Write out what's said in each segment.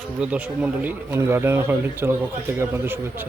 সুপ্রিয় দর্শক মণ্ডলী অন গার্ডেনের ফ্যামিলির চ্যানেল পক্ষ থেকে আপনাদের শুভেচ্ছা।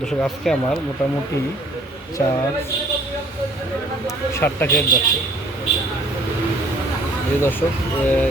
দর্শক, আজকে আমার মোটামুটি চার ষাটটা কেক যাচ্ছে। এই দর্শক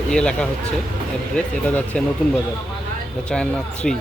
ইয়ে লেখা হচ্ছে, অ্যাড্রেস, এটা যাচ্ছে নতুন বাজার চায়না থ্রি।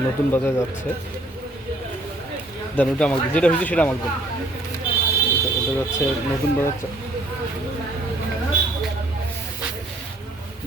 নতুন বাজার যাচ্ছে। দেন, ওটা আমাকে, যেটা হয়েছে সেটা আমাকে এটা- যাচ্ছে নতুন বাজার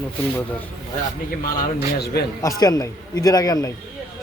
নতুন বাজার ভাই আপনি কি মাল আরও নিয়ে আসবেন? আজকে আর নাই ঈদের আগে আর নাই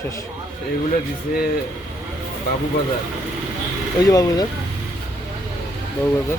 শেষ। এগুলো দিছে বাবু বাজার। ওই যে বাবু বাজার। বাবু বাজার।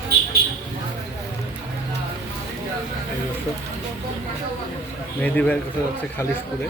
মেহেদি ভাইয়ের কাছে যাচ্ছে খালিশপুরে।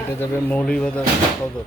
এটা যাবে মৌলিবাজার সদর।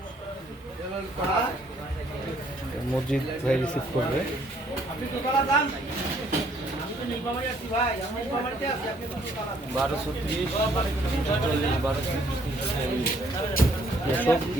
মসজিদ ভাই রিসিভ করবে।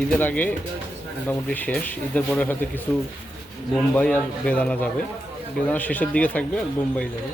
ঈদের আগে মোটামুটি শেষ। ঈদের পরে হয়তো কিছু বোম্বাই আর বেদানা যাবে। বেদানা শেষের দিকে থাকবে আর বোম্বাই যাবে।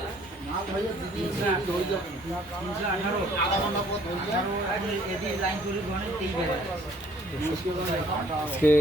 আজকে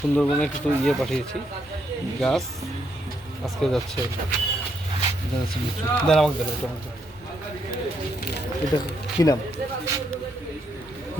সুন্দরবনে কিছু ইয়ে পাঠিয়েছি। গাছ আজকে যাচ্ছে। এটা কী নাম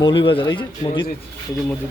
মৌলিবাজার, এই যে মসজিদ, এই যে মসজিদ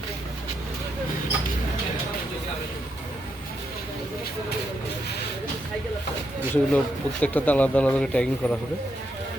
বিষয়গুলো প্রত্যেকটাতে আলাদা আলাদা করে ট্যাগিং করা হবে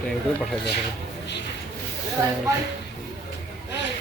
ট্যাগিং করে পাঠিয়ে দেওয়া হবে।